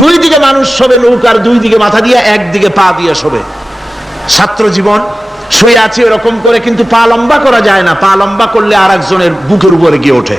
দুই দিকে মানুষ শোবে নৌকার দুই দিকে মাথা দিয়ে একদিকে পা দিয়ে শোবে। ছাত্র জীবন, শুয়ে আছে এরকম করে কিন্তু পা লম্বা করা যায় না। পা লম্বা করলে আর একজনের বুকের উপরে গিয়ে ওঠে।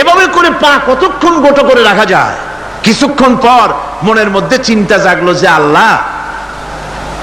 এভাবে করে পা কতক্ষণ গোটো করে রাখা যায়? কিছুক্ষণ পর মনের মধ্যে চিন্তা জাগলো যে, আল্লাহ,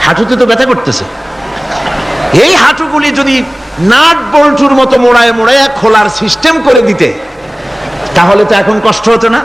হাঁটুতে তো ব্যথা করতেছে। এই হাঁটুগুলি যদি নাট বল্টুর মতো মোড়ায় মোড়ায় খোলার সিস্টেম করে দিতে, তাহলে তো এখন কষ্ট হতো না।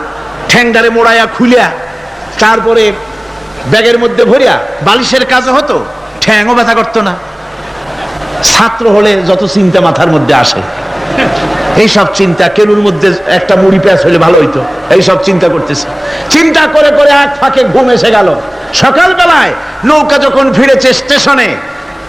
ঠ্যাংডারে মোড়ায়া খুলিয়া তারপরে ব্যাগের মধ্যে ভরিয়া বালিশের কাজ হতো, ঠ্যাংও ব্যথা করতো না। ছাত্র হলে যত চিন্তা মাথার মধ্যে আসে, এইসব চিন্তা কেনুর মধ্যে একটা মুড়ি প্যাঁচ হলে ভালো হইতো, এইসব চিন্তা করতেছে। চিন্তা করে করে এক ফাঁকে ঘুম এসে গেল। সকালবেলায় নৌকা যখন ফিরেছে স্টেশনে,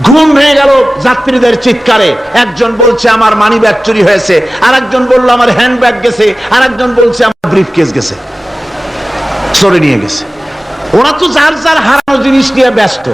ঘুম ভেঙে গেল যাত্রীদের চিৎকারে। একজন বলছে, আমার মানি ব্যাগ চুরি হয়েছে। আর একজন বলল, আমার হ্যান্ড ব্যাগ গেছে। আর একজন বলছে, আমার ব্রিফ কেস গেছে। চোরে নিয়ে গেছে। ওরা তো যার যার হারানো জিনিস নিয়ে ব্যস্ত।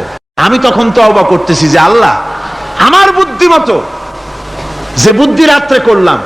আমি তখন তো অবাক করতেছি যে আল্লাহ, আমার বুদ্ধিমতো যে বুদ্ধি রাত্রে করলাম,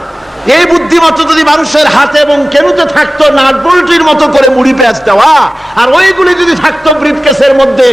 এই বুদ্ধিমতো যদি মানুষের হাতে এবং কেনুতে থাকতো নাট বল্টির মতো করে মুড়ি পেঁয়াজ দেওয়া, আর ওইগুলি যদি থাকতো ব্রিফকেসের মধ্যে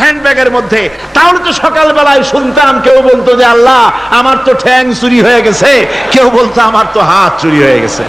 হ্যান্ড ব্যাগের মধ্যে, তাহলে তো সকালবেলায় শুনতাম কেউ বলতো যে আল্লাহ, আমার তো ঠ্যাং চুরি হয়ে গেছে। কেউ বলতো, আমার তো হাত চুরি হয়ে গেছে।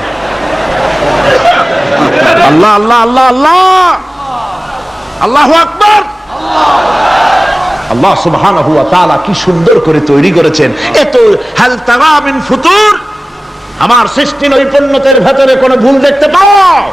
আল্লাহ আল্লাহ আল্লাহ আল্লাহ। আল্লাহ আকবর। আল্লাহ সুবহান কি সুন্দর করে তৈরি করেছেন। এত হাল তারা মিন ফুতুর। আমার সৃষ্টি নৈপুণ্যতের ভেতরে কোনো ভুল দেখতে পাও?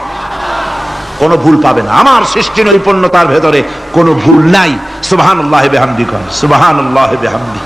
কোনো ভুল পাবে না। আমার সৃষ্টি নৈপুণ্যতার ভেতরে কোনো ভুল নাই। সুবাহান আল্লাহ বেহামদি কর সুবাহান সুবহানাল্লাহি বেহামদি।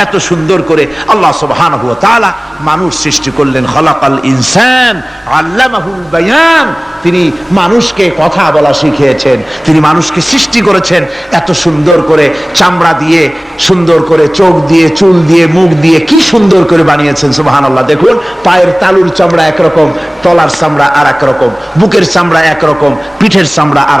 এত সুন্দর করে আল্লাহ সুবাহান হুয়া তালা মানুষ সৃষ্টি করলেন। খলাকাল ইনসান, আল্লামাহুল বায়ান। তিনি মানুষকে কথা বলা শিখিয়েছেন। তিনি মানুষকে সৃষ্টি করেছেন এত সুন্দর করে, চামড়া দিয়ে সুন্দর করে, চোখ দিয়ে, চুল দিয়ে, মুখ দিয়ে কি সুন্দর করে বানিয়েছেন সুবাহান আল্লাহ দেখুন, পায়ের তালুর চামড়া একরকম, তলার চামড়া আর রকম বুকের চামড়া একরকম, পিঠের চামড়া আর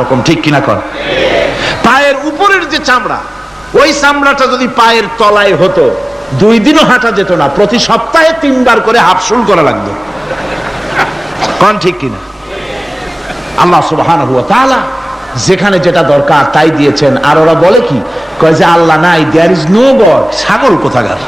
রকম ঠিক কিনা কর পায়ের উপরের যে চামড়া, ওই চামড়াটা যদি পায়ের তলায় হতো, দুই দিনও হাঁটা যেত না, প্রতি সপ্তাহে তিনবার করে হাফসুল করা লাগতো। কন ঠিক কিনা? আল্লাহ সুবহান যেখানে যেটা দরকার তাই দিয়েছেন। আর ওরা বলে কি? কয় যে, আল্লাহ নাই দেয়ার ইজ নো গড ছাগল কোথাকার?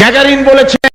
গ্যাগারিন বলেছেন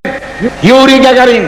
ইউরি গ্যাগারিন,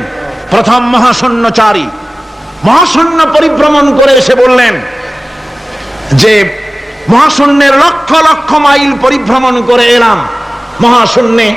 প্রথম মহাশূন্যচারী মহাশূন্য পরিভ্রমণ করে এসে বললেন যে মহাশূন্যের লক্ষ লক্ষ মাইল পরিভ্রমণ করে এলাম। মহাশূন্যে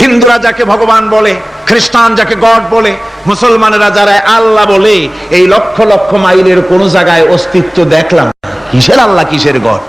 হিন্দুরা যাকে ভগবান বলে খ্রিস্টান যাকে গড বলে, মুসলমানেরা যারা আল্লাহ বলে, এই লক্ষ লক্ষ মাইলের কোন জায়গায় অস্তিত্ব দেখলাম। কিসের আল্লাহ, কিসের গড?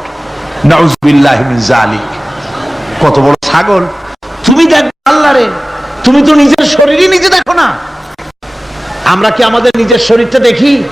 নাউজুবিল্লাহ জালিক কত বড় ছাগল। তুমি দেখ আল্লাহ রে। তুমি তো নিজের শরীরই নিজে দেখো না। আমরা কি আমাদের নিজের শরীরটা দেখি?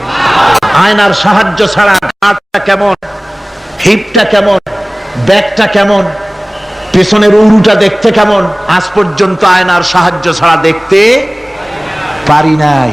আয়নার সাহায্য ছাড়া ঘাটটা কেমন? হিপটা কেমন? ব্যাগটা কেমন? পেছনের উরুটা দেখতে কেমন? আজ পর্যন্ত আয়নার সাহায্য ছাড়া দেখতে পারি নাই।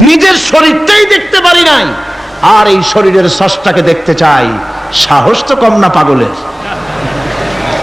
নিজের শরীরটাই দেখতে পারি নাই। আর এই শরীরের সষ্টাকে দেখতে চাই। সাহস তো কম না পাগলের।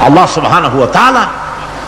আল্লাহ সুবহানাহু ওয়া তাআলা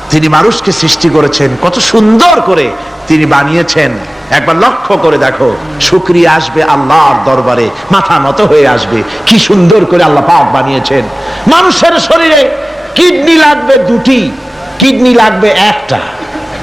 তিনি মানুষকে সৃষ্টি করেছেন। কত সুন্দর করে তিনি বানিয়েছেন। একবার লক্ষ্য করে দেখো, শুকরিয়া আসবে আল্লাহর দরবারে, মাথা নত হয়ে আসবে। কি সুন্দর করে আল্লাহ পাক বানিয়েছেন। মানুষের শরীরে কিডনি লাগবে দুটি, কিডনি লাগবে একটা।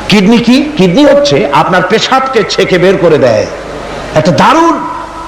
কিডনি কি? কিডনি হচ্ছে আপনার পেশাবকে ছেকে বের করে দেয়। একটা দারুণ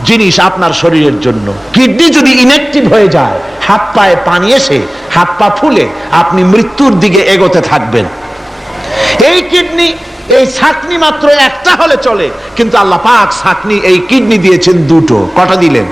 জিনিস আপনার শরীরের জন্য। কিডনি যদি ইনঅ্যাক্টিভ হয়ে যায়, হাত পায়ে পানি এসে, হাত পা ফুলে, আপনি মৃত্যুর দিকে এগোতে থাকবেন। এই কিডনি, এই ছাকনি মাত্র একটা হলে চলে, কিন্তু আল্লাহ পাক ছাকনি এই কিডনি দিয়েছেন দুটো। কটা দিলেন?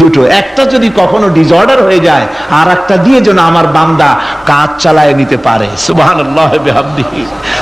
দুটো। একটা যদি কখনো ডিসঅর্ডার হয়ে যায় আর একটা দিয়ে যেন আমার বান্দা কাজ চালায় নিতে পারে। সুবাহান আল্লাহ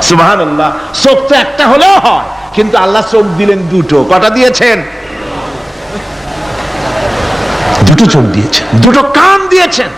সুবাহান চোখ তো একটা হলেও হয়, কিন্তু আল্লাহ চোখ দিলেন দুটো। কটা দিয়েছেন? দুটো চোখ দিয়েছেন। দুটো কান দিয়েছেন।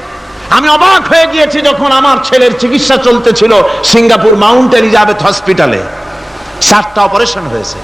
আমি অবাক হয়ে গিয়েছি যখন আমার ছেলের চিকিৎসা চলতেছিল সিঙ্গাপুর মাউন্ট এলিজাবেথ হসপিটালে। চারটা অপারেশন হয়েছে।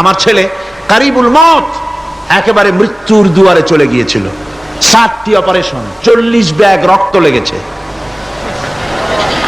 আমার ছেলে কারিবুল মত একেবারে মৃত্যুর দুয়ারে চলে গিয়েছিল। সাতটি অপারেশন, চল্লিশ ব্যাগ রক্ত লেগেছে।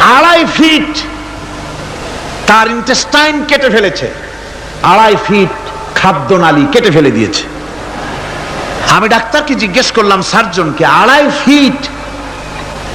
আড়াই ফিট তার ইন্টেস্টাইন কেটে ফেলেছে। আড়াই ফিট খাদ্য নালী কেটে ফেলে দিয়েছে। আমি ডাক্তারকে জিজ্ঞেস করলাম, সার্জনকে, আড়াই ফিট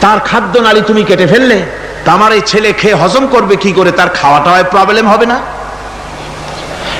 তার খাদ্য নালী তুমি কেটে ফেললে? তা আমার এই ছেলে খেয়ে হজম করবে কি করে? তার খাওয়াটা প্রবলেম হবে না?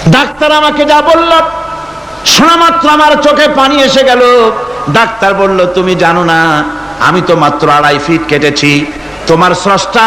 ডাক্তার আমাকে যা বলল শোনা মাত্র আমার চোখে পানি এসে গেল। ডাক্তার বলল তুমি জানো না আমি তো মাত্র আড়াই ফিট কেটেছি। তোমার স্রষ্টা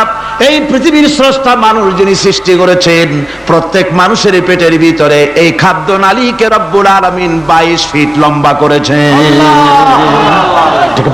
এই পৃথিবীর স্রষ্টা মানুষ যিনি সৃষ্টি করেছেন প্রত্যেক মানুষের পেটের ভিতরে এই খাদ্য নালীকে রব্বুল আলামিন বাইশ ফিট লম্বা করেছেন।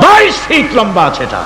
বাইশ ফিট লম্বা আছে এটা।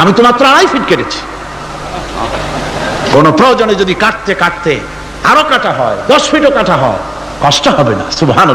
আমি তো মাত্র আড়াই ফিট কেটেছি। কোন প্রয়োজনে যদি কাটতে কাটতে আরও কাটা হয় দশ ফিটও কাটা হয়। কষ্ট হবে না সুবহান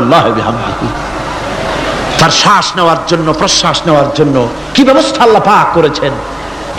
তার শ্বাস নেওয়ার জন্য, প্রশ্বাস নেওয়ার জন্য কি ব্যবস্থা আল্লাহ পাক করেছেন?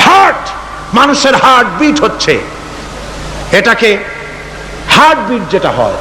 হার্ট মানুষের হার্ট বিট হচ্ছে। এটাকে হার্ট বিট যেটা হয়,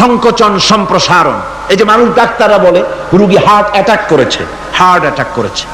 সংকোচন সম্প্রসারণ। এই যে মানুষ ডাক্তাররা বলে, রুগী হার্ট অ্যাটাক করেছে হার্ট অ্যাটাক করেছে।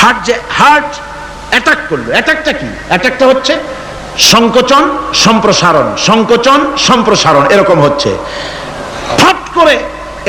হার্ট যে হার্ট অ্যাটাক করল অ্যাটাকটা কি? অ্যাটাকটা হচ্ছে সংকোচন সম্প্রসারণ সংকোচন সম্প্রসারণ, এরকম হচ্ছে। করে,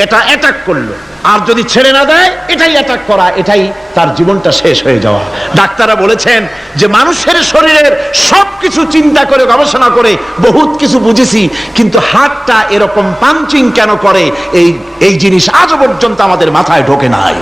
এটা অ্যাটাক করল। আর যদি ছেড়ে না দেয়, এটাই অ্যাটাক করা, এটাই তার জীবনটা শেষ হয়ে যাওয়া। ডাক্তাররা বলেছেন যে মানুষের শরীরের সব কিছু চিন্তা করে, গবেষণা করে, বহুত কিছু বুঝেছি, কিন্তু হাতটা এরকম পাঞ্চিং কেন করে, এই এই জিনিস আজও পর্যন্ত আমাদের মাথায় ঢোকে নাই।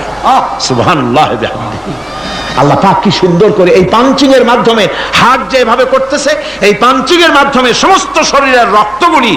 আল্লাহ পাক কি সুন্দর করে এই পাঞ্চিং এর মাধ্যমে হার্ট যেভাবে করতেছে, এই পাঞ্চিং এর মাধ্যমে সমস্ত শরীরের রক্তগুলি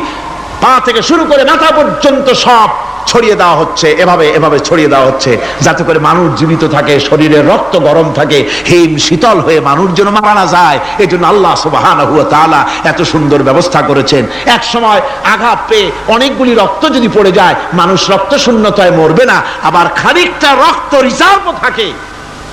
পা থেকে শুরু করে মাথা পর্যন্ত সব ছড়িয়ে দেওয়া হচ্ছে, এভাবে এভাবে ছড়িয়ে দেওয়া হচ্ছে, যাতে করে মানুষ জীবিত থাকে শরীরের রক্ত গরম থাকে, হিম শীতল হয়ে মানুষ যেন মারা না যায়। এই জন্য আল্লাহ সুবহানাহু ওয়া তাআলা এত সুন্দর ব্যবস্থা করেছেন। এক সময় আঘাত পেয়ে অনেকগুলি রক্ত যদি পড়ে যায়, মানুষ রক্ত শূন্যতায় মরবে না, আবার খানিকটা রক্ত রিজার্ভও থাকে।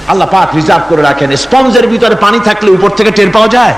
আল্লাহ পাক রিজার্ভ করে রাখেন। স্পঞ্জের ভিতরে পানি থাকলে উপর থেকে টের পাওয়া যায়।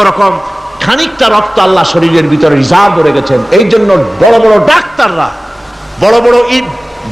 ওরকম খানিকটা রক্ত আল্লাহ শরীরের ভিতরে রিজার্ভ করে গেছেন এই জন্য বড় বড় ডাক্তাররা, বড় বড়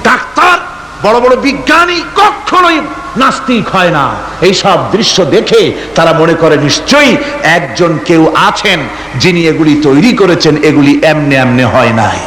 ডাক্তার, বড় বড় বিজ্ঞানী কখনোই নাস্তিক হয় না। এই সব দৃশ্য দেখে তারা মনে করে, নিশ্চয়ই একজন কেউ আছেন যিনি এগুলি তৈরি করেছেন, এগুলি এমনে এমনে হয় নাই।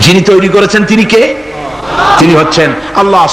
যিনি তৈরি করেছেন তিনি কে? তিনি হচ্ছেন আল্লাহ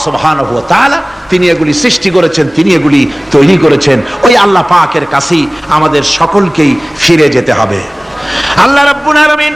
তাআলা। তিনি এগুলি সৃষ্টি করেছেন, তিনি এগুলি তৈরি করেছেন। ওই আল্লাহ পাকের কাছেই আমাদের সকলকেই ফিরে যেতে হবে। আল্লাহ রাব্বুল আলামিন,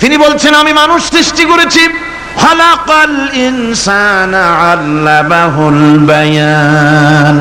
তিনি বলছেন, আমি মানুষ সৃষ্টি করেছি। খালাকাল ইনসানা আল্লামাহুল বায়ান।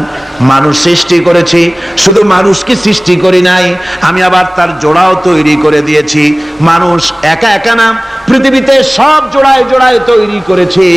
মানুষ সৃষ্টি করেছি, শুধু মানুষকে সৃষ্টি করি নাই, আমি আবার তার জোড়াও তৈরি করে দিয়েছি। মানুষ একা একা না পৃথিবীতে সব জোড়ায় জোড়ায় তৈরি করেছি।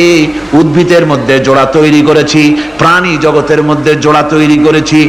উদ্ভিদের মধ্যে জোড়া তৈরি করেছি, প্রাণী জগতের মধ্যে জোড়া তৈরি করেছি।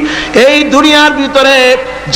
এই দুনিয়ার ভিতরে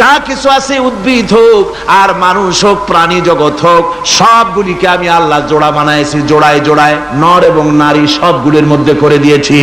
যা কিছু আছে উদ্ভিদ হোক আর মানুষ হোক, প্রাণী জগৎ হোক, সবগুলিকে আমি আল্লাহ জোড়া বানাইছি, জোড়ায় জোড়ায় নর এবং নারী সবগুলির মধ্যে করে দিয়েছি।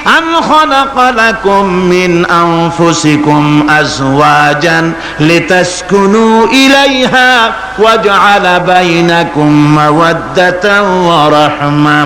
আয়াতিহি أن خلق لكم من أنفسكم أزواجا لتسكنوا إليها وجعل بينكم مودة ورحمة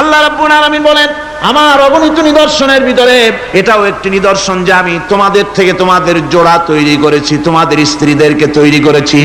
আল্লাহ রাব্বুল আলামিন বলেন আমার অগণিত নিদর্শনের ভিতরে এটাও একটি নিদর্শন যে আমি তোমাদের থেকে তোমাদের জোড়া তৈরি করেছি তোমাদের স্ত্রীদেরকে তৈরি করেছি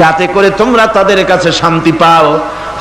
যাতে করে তোমরা তাদের কাছে শান্তি পাও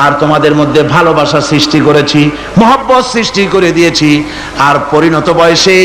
আর তোমাদের মধ্যে ভালোবাসা সৃষ্টি করেছি, মহব্বত সৃষ্টি করে দিয়েছি, আর পরিণত বয়সে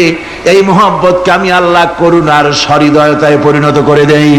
এই মহব্বতকে আমি আল্লাহ করুণার সহৃদয়তায় পরিণত করে দেই।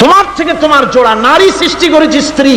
তোমার থেকে তোমার জোড়া নারী সৃষ্টি করেছি স্ত্রী।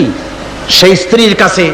সেই স্ত্রীর কাছে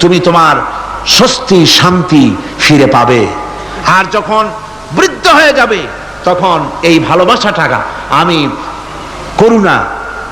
তুমি তোমার স্বস্তি, শান্তি ফিরে পাবে। আর যখন বৃদ্ধ হয়ে যাবে, তখন এই ভালোবাসাটা আমি করুণা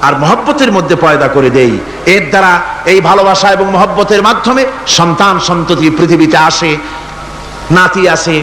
আর মহব্বতের মধ্যে পয়দা করে দেই। এর দ্বারা এই ভালোবাসা এবং মহব্বতের মাধ্যমে সন্তান সন্ততি পৃথিবীতে আসে, নাতি আসে,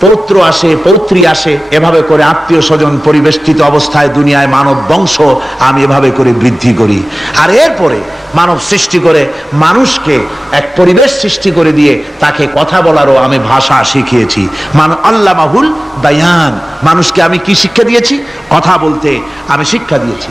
পৌত্র আসে, পৌত্রী আসে, এভাবে করে আত্মীয় স্বজন পরিবেষ্টিত অবস্থায় দুনিয়ায় মানব বংশ আমি এভাবে করে বৃদ্ধি করি। আর এরপরে মানব সৃষ্টি করে মানুষকে এক পরিবেশ সৃষ্টি করে দিয়ে তাকে কথা বলারও আমি ভাষা শিখিয়েছি। মান আল্লাহ মাহুল বায়ান। মানুষকে আমি কি শিক্ষা দিয়েছি? কথা বলতে আমি শিক্ষা দিয়েছি।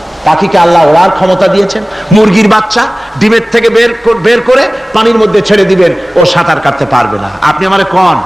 পাখিকে আল্লাহ ওড়ার ক্ষমতা দিয়েছেন। মুরগির বাচ্চা ডিমের থেকে বের বের করে পানির মধ্যে ছেড়ে দিবেন, ও সাঁতার কাটতে পারবে না। আপনি আমারে কন?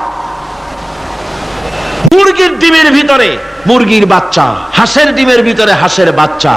মুরগির ডিমের ভিতরে মুরগির বাচ্চা, হাঁসের ডিমের ভিতরে হাঁসের বাচ্চা।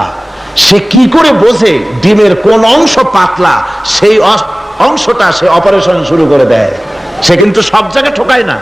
সে কি করে বোঝে ডিমের কোন অংশ পাতলা, সেই অংশটা সে অপারেশন শুরু করে দেয়। সে কিন্তু সব জায়গায় ঠোকায় না।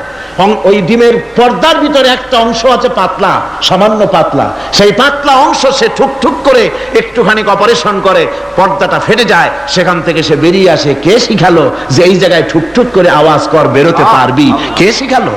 ওই ডিমের পর্দার ভিতরে একটা অংশ আছে পাতলা সামান্য পাতলা। সেই পাতলা অংশ সে ঠুক ঠুক করে একটুখানি অপারেশন করে পর্দাটা ফেটে যায় সেখান থেকে সে বেরিয়ে আসে। কে শিখালো যে এই জায়গায় ঠুক ঠুক করে আওয়াজ কর বেরোতে পারবি? কে শিখালো?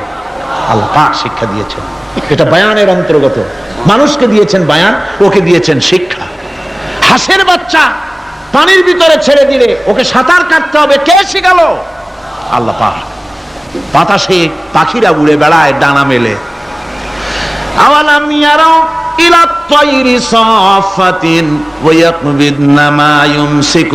আল্লাহ পাক শিক্ষা দিয়েছেন। এটা বায়ানের অন্তর্গত। মানুষকে দিয়েছেন বায়ান ওকে দিয়েছেন শিক্ষা। হাঁসের বাচ্চা পানির ভিতরে ছেড়ে দিলে ওকে সাঁতার কাটতে হবে। কে শিখালো? আল্লাহ পাক। বাতাসে পাখিরা উড়ে বেড়ায়, ডানা মেলে।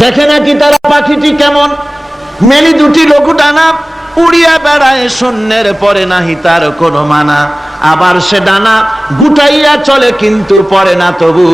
দেখে নাকি তারা পাখিটি কেমন? মেলি দুটি লঘু ডানা উড়িয়া বেড়ায় শূন্যের পরে নাহি তার কোনো মানা। আবার সে ডানা গুটাইয়া চলে, কিন্তু পরে না তবু।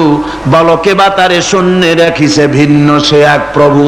বলকে বা তারে শূন্যে রাখিছে ভিন্ন সে এক প্রভু?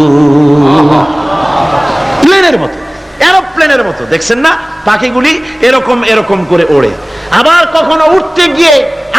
প্লেনের মতো, এরোপ্লেনের মতো, দেখছেন না? পাখিগুলি এরকম এরকম করে ওড়ে। আবার কখনো উঠতে গিয়ে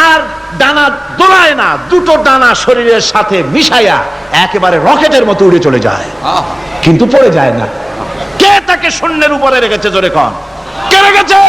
আর ডানা দোলায় না, দুটো ডানা শরীরের সাথে মিশাইয়া একেবারে রকেটের মতো উড়ে চলে যায়। কিন্তু পড়ে যায় না। কে তাকে শূন্যের উপরে রেখেছে জোরে কন? কে রেখেছে।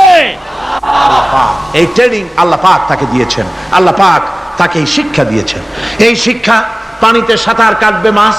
এই ট্রেনিং আল্লাহ পাক তাকে দিয়েছেন। আল্লাহ পাক তাকে এই শিক্ষা দিয়েছেন। এই শিক্ষা পানিতে সাঁতার কাটবে মাছ,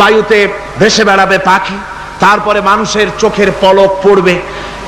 বায়ুতে ভেসে বেড়াবে পাখি, তারপরে মানুষের চোখের পলক পড়বে,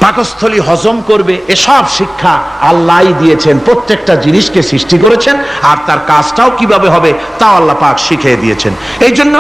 পাকস্থলী হজম করবে, এসব শিক্ষা আল্লাহ দিয়েছেন। প্রত্যেকটা জিনিসকে সৃষ্টি করেছেন আর তার কাজটাও কীভাবে হবে তাও আল্লাহ পাক শিখিয়ে দিয়েছেন। এই জন্য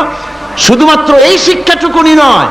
শুধুমাত্র এই শিক্ষাটুকুনি নয়,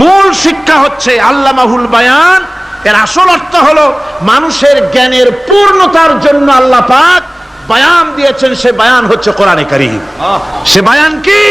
মূল শিক্ষা হচ্ছে আল্লাহ মাহুল বায়ান এর আসল অর্থ হলো, মানুষের জ্ঞানের পূর্ণতার জন্য আল্লাহ পাক বায়ান দিয়েছেন, সে বায়ান হচ্ছে কোরআনে কারিম। সে বায়ান কি?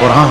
কোরআন।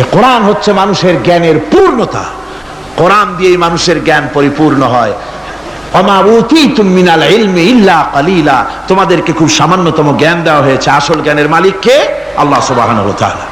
এ কোরআন হচ্ছে মানুষের জ্ঞানের পূর্ণতা। কোরআন দিয়েই মানুষের জ্ঞান পরিপূর্ণ হয়। তোমাদেরকে খুব সামান্যতম জ্ঞান দেওয়া হয়েছে। আসল জ্ঞানের মালিক কে? আল্লাহ তাআলা।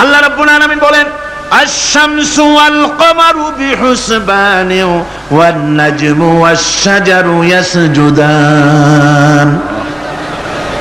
আল্লাহ রাব্বুল আলামিন বলেন الشمس والقمر بحسبان والنجم والشجر يسجدان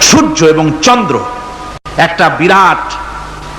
সূর্য এবং চন্দ্র একটা বিরাট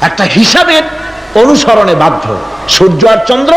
একটা হিসাবের অনুসরণে বাধ্য সূর্য আর চন্দ্র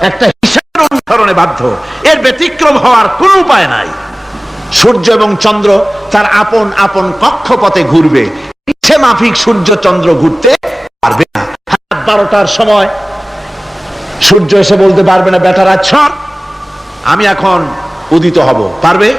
একটা হিসাবের অনুসরণে বাধ্য এর ব্যতিক্রম হওয়ার কোনো উপায় নাই সূর্য এবং চন্দ্র তার আপন আপন কক্ষপথে ঘুরবে ইচ্ছে মাফিক সূর্য চন্দ্র ঘুরতে পারবে না রাত বারোটার সময়। সূর্য এসে বলতে পারবে না বেটার আচ্ছা আমি এখন উদিত হব। পারবে?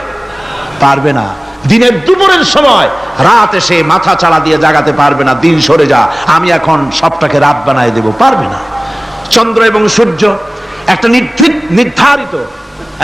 পারবে না। দিনের দুপুরের সময় রাত এসে মাথা চালা দিয়ে জাগাতে পারবে না, দিন সরে যা। আমি এখন সবটাকে রাত বানায় দেব। পারবে না। চন্দ্র এবং সূর্য একটা নির্ধি- নির্ধারিত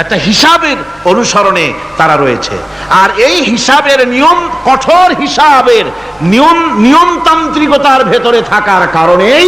একটা হিসাবের অনুসরণে তারা রয়েছে। আর এই হিসাবের নিয়ম কঠোর হিসাবের নিয়ম নিয়মতান্ত্রিকতার ভেতরে থাকার কারণেই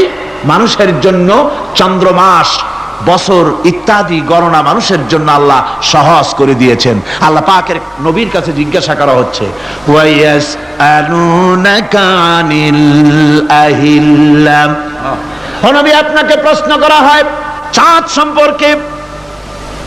মানুষের জন্য চন্দ্রমাস বছর ইত্যাদি গণনা মানুষের জন্য আল্লাহ সহজ করে দিয়েছেন। আল্লাহ পাকের নবীর কাছে জিজ্ঞাসা করা হচ্ছে ওয়াইয়াস আনুনাকানিল আহিল্লাম নবী আপনাকে প্রশ্ন করা হয় চাঁদ সম্পর্কে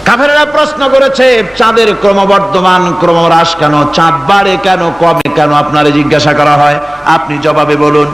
কাফেরেরা প্রশ্ন করেছে, চাঁদের ক্রমবর্ধমান ক্রমহ্রাস কেন? চাঁদ বাড়ে কেন? কমে কেন? আপনারে জিজ্ঞাসা করা হয়। আপনি জবাবে বলুন।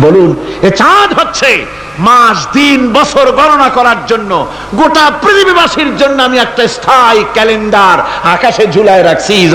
বলুন, এ চাঁদ হচ্ছে মাস, দিন, বছর গণনা করার জন্য। গোটা পৃথিবীবাসীর জন্য আমি একটা স্থায়ী ক্যালেন্ডার আকাশে ঝুলায় রাখছি।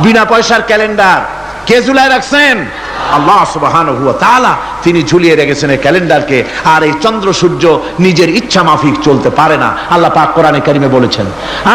বিনা পয়সার ক্যালেন্ডার। কে ঝুলায় রাখছেন? আল্লাহ সুবহানাহু ওয়া তাআলা তিনি ঝুলিয়ে রেখেছেন এই ক্যালেন্ডারকে আর এই চন্দ্র সূর্য নিজের ইচ্ছা মাফিক চলতে পারে না আল্লাহ পাক কোরআনে কারিমে বলেছেন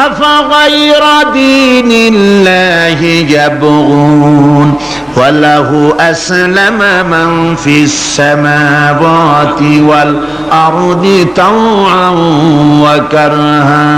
أفغير دين الله يبغون وله أسلم من في السماوات والأرض طوعا وكرها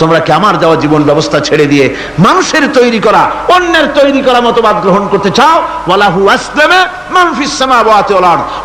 তোমরা কি আমার দেওয়া জীবন ব্যবস্থা ছেড়ে দিয়ে মানুষের তৈরি করা, অন্যের তৈরি করা মতবাদ গ্রহণ করতে চাও? ওয়ালাহু আসলামা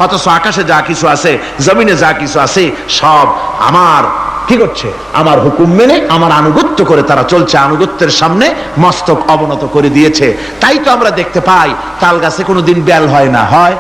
অথচ আকাশে যা কিছু আছে, জমিনে যা কিছু আছে, সব আমার। কি করছে? আমার হুকুম মেনে, আমার আনুগত্য করে তারা চলছে। আনুগত্যের সামনে মস্তক অবনত করে দিয়েছে। তাই তো আমরা দেখতে পাই, তাল গাছে কোনোদিন বেল হয় না। হয়?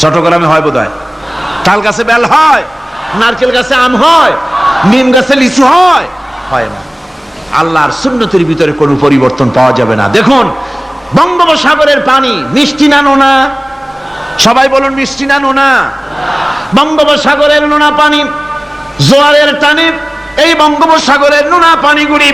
চট্টগ্রামে হয় বোধ হয় তাল গাছে বেল হয়? নারকেল গাছে আম হয়? নিম গাছে লিচু হয়? হয় না। আল্লাহর সুন্নতির ভিতরে কোনো পরিবর্তন পাওয়া যাবে না। দেখুন, বঙ্গোপসাগরের পানি মিষ্টি না নোনা? সবাই বলুন মিষ্টি না নোনা? বঙ্গোপসাগরের নোনা পানি, জোয়ারের টানে এই বঙ্গোপসাগরের নোনা পানিগুলি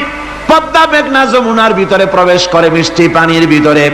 পদ্মা মেঘনা যমুনার ভিতরে প্রবেশ করে মিষ্টি পানির ভিতরে।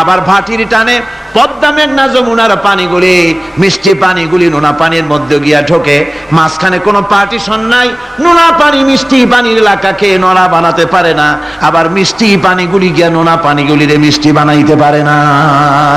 আবার ভাটির টানে পদ্মা মেঘনা যমুনার পানিগুলি, মিষ্টি পানিগুলি নোনা পানির মধ্যে গিয়া ঢোকে। মাঝখানে কোনো পার্টিশন নাই, নোনা পানি মিষ্টি পানির এলাকা এলাকাকে নড়া বানাতে পারে না। আবার মিষ্টি পানিগুলি গিয়া নোনা পানিগুলিরে মিষ্টি বানাইতে পারে না।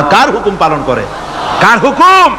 কার হুকুম পালন করে? কার হুকুম?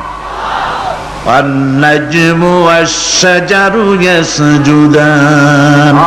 والنجم والشجر يسجدان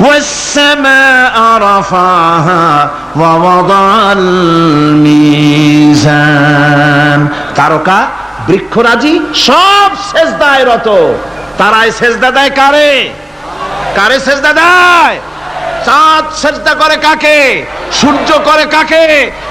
والسماء رفعها ووضع الميزان তারকা বৃক্ষরাজি সব সেজদায় রত তারাই সেজদা দেয় কারে কারে সেজদা দেয় চাঁদ সেজদা করে কাকে সূর্য করে কাকে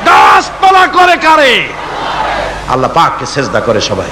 গাছপালা করে কারে আল্লাহ পাককে সেজদা করে সবাই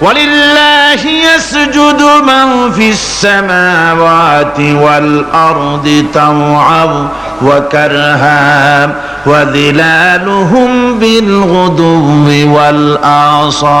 ولله يسجد من في السماوات والأرض طوعا وكرها وظلالهم بالغدو والآصال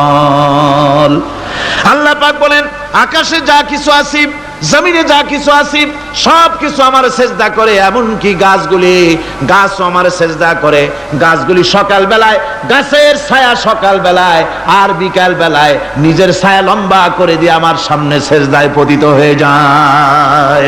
আল্লাহ পাক বলেন আকাশে যা কিছু আছে জমিনে যা কিছু আছে সব কিছু আমার সেজদা করে এমনকি গাছগুলি গাছও আমার সেজদা করে গাছগুলি সকাল বেলায় গাছের ছায়া সকাল বেলায় আর বিকাল বেলায় নিজের ছায়া লম্বা করে দিয়ে আমার সামনে সেজদায় পতিত হয়ে যায়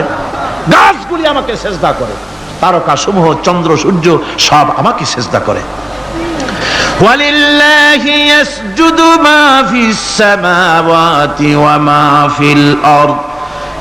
গাছগুলি আমাকে সেজদা করে তারকা সমূহ চন্দ্র সূর্য সব আমাকে সেজদা করে ولله يسجد ما في السماوات وما في الأرض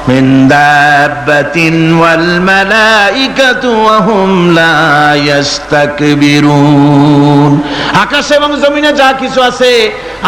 من دابة والملائكة وهم لا يستكبرون আকাশ এবং জমিনে যা কিছু আছে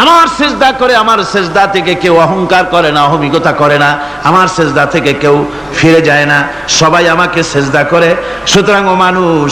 আমার সেজদা করে আমার সেজদা থেকে কেউ অহংকার করে না অহমিকতা করে না আমার সেজদা থেকে কেউ ফিরে যায় না সবাই আমাকে সেজদা করে সুতরাং ও মানুষ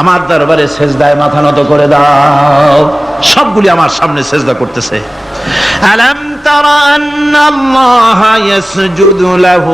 আমার দরবারে সেজদায় মাথা নত করে দাও সবগুলি আমার সামনে সেজদা করতেছে ألم تر أن الله يسجد له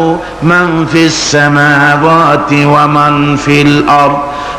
من في السماوات ومن في الأرض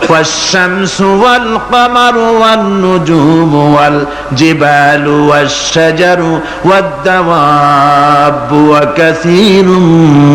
والشمس والقمر والنجوم والجبال والشجر والدواب وكثير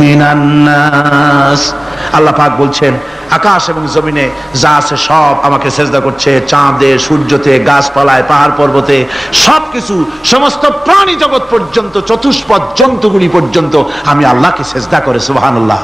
من الناس আল্লাহ পাক বলছেন, আকাশ এবং জমিনে যা আছে সব আমাকে সেজদা করছে, চাঁদে, সূর্যতে, গাছপালায়, পাহাড় পর্বতে, সবকিছু সমস্ত প্রাণী জগৎ পর্যন্ত, চতুষ্পদ জন্তুগুলি পর্যন্ত আমি আল্লাহকে সেজদা করে, সুবহানাল্লাহ।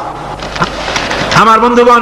আমার বন্ধুগণ,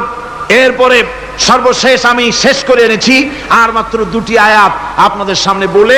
এরপরে সর্বশেষ আমি শেষ করে এনেছি, আর মাত্র দুটি আয়াত আপনাদের সামনে বলে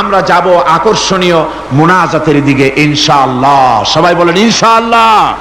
আমরা যাব আকর্ষণীয় মোনাজাতের দিকে, ইনশাআল্লাহ। সবাই বলেন, ইনশাআল্লাহ।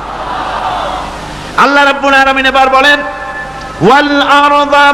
আল্লাহ রাব্বুল আলামিন এবার বলেন ওয়াল আরদা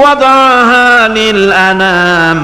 ওয়াদাহা লিল আনাম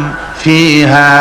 فيها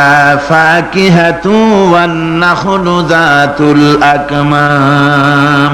فاكهة والنخل ذات الأكمام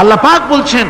আল্লাহ। পাক বলছেন